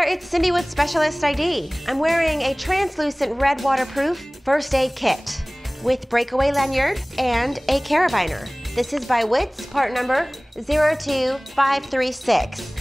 Cindy with Specialist ID. I'm wearing a translucent red waterproof first aid kit with breakaway lanyard and a carabiner. This is by Witz, part number 02536.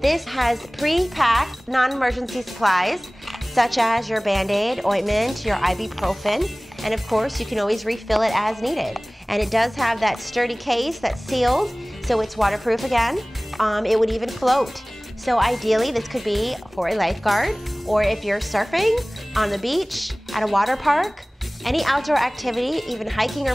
This has pre-packed non-emergency supplies such as your Band-Aid, ointment, your ibuprofen, and of course you can always refill it as needed. And it does have that sturdy case that's sealed so it's waterproof again. Um, it would even float. So ideally this could be for a lifeguard or if you're surfing on the beach, at a water park, any outdoor activity, even hiking or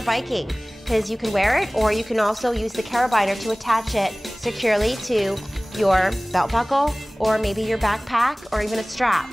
biking, because you can wear it or you can also use the carabiner to attach it securely to your belt buckle or maybe your backpack or even a strap.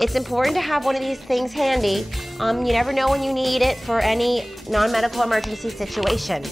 It's important to have one of these things handy. Um, you never know when you need it for any non-medical emergency situation.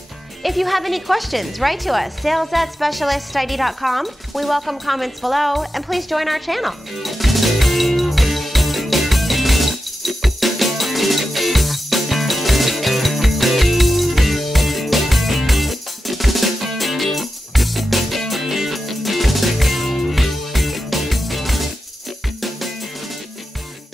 If you have any questions, write to us, sales at specialistid.com. We welcome comments below, and please join our channel.